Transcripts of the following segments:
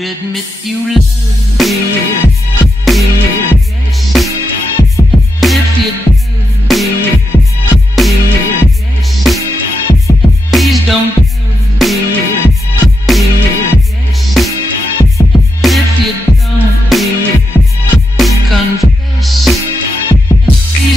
admit you love me.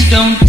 Don't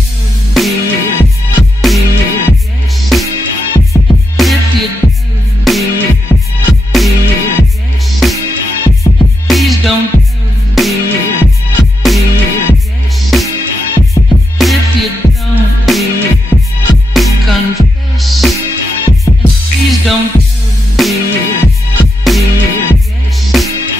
Don't.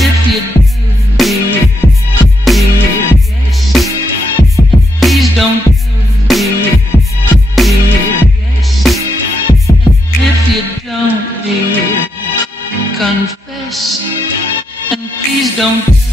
If you do, please don't. If you don't, confess. And please don't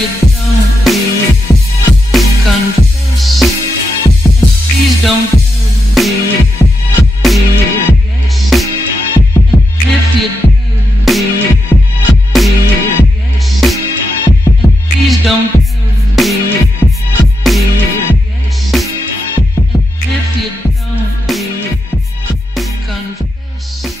Yes.